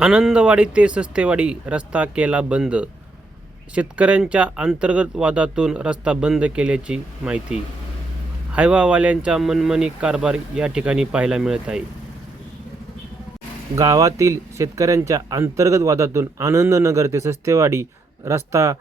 आनंदवाडी ते सस्तेवाडी रस्ता केला बंद. शेतकऱ्यांच्या अंतर्गत वादातून रस्ता बंद केल्याची माहिती. हायवावाल्यांचा मनमनी कारभार या ठिकाणी पाहायला मिळत आहे. गावातील शेतकऱ्यांच्या अंतर्गत वादातून आनंदनगर ते सस्तेवाडी रस्ता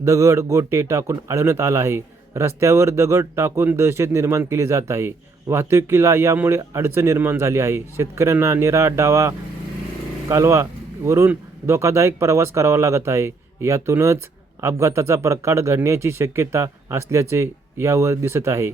दगड गोटे टाकून अडवण्यात आला आहे. रस्त्यावर दगड टाकून दहशत निर्माण केली जात आहे. वाहतुकीला यामुळे अडचण निर्माण झाली आहे. शेतकऱ्यांना निरा डावा कालवावरून धोकादायक प्रवास करावा लागत आहे. यातूनच अपघाताचा प्रकार घडण्याची शक्यता असल्याचे यावर दिसत आहे.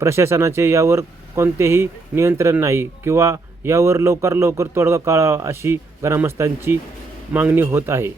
प्रशासनाचे यावर कोणतेही नियंत्रण नाही किंवा यावर लवकर लवकर तोडगा काढावा अशी ग्रामस्थांची मागणी होत आहे.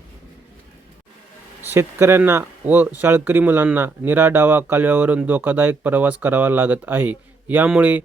शेतकऱ्यांना व शाळकरी मुलांना निराडावा कालव्यावरून धोकादायक प्रवास करावा लागत आहे. यामुळे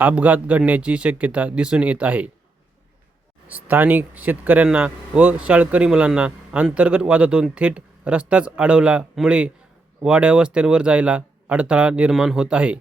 अपघात घडण्याची शक्यता दिसून येत आहे. स्थानिक शेतकऱ्यांना व शाळकरी मुलांना अंतर्गत वादातून थेट रस्ताच अडवल्यामुळे वाड्यावस्त्यांवर जायला अडथळा निर्माण होत आहे.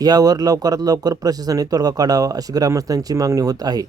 यावर लवकरात लवकर प्रशासनाने तोडगा काढावा अशी ग्रामस्थांची मागणी होत आहे.